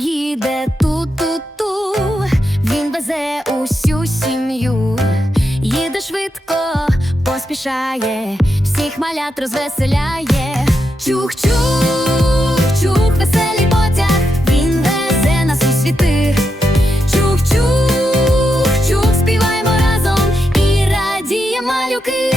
їде ту-ту-ту, він везе усю сім'ю, їде швидко, поспішає, всіх малят розвеселяє, чух-чух, чух, веселий потяг, він везе нас у світи, чух-чух, чух, співаємо разом і радіє малюки,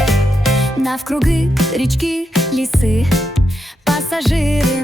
навкруги, річки, ліси, пасажири.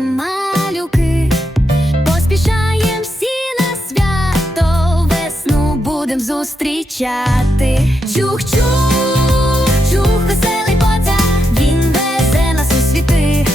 Будем зустрічати. Чух-чух, чух, веселий потяг, він везе нас у світи.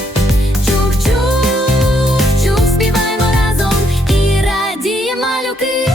Чух-чух, чух, співаймо разом і радіє малюки.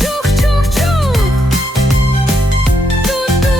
Чух-чух-чух. Ту-ту.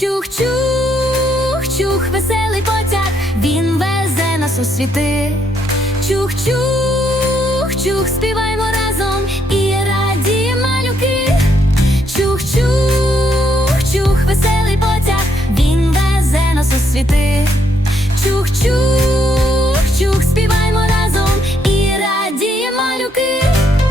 Чух-чух, чух, веселий потяг, він везе нас у світи. Чух-чух, чух, разом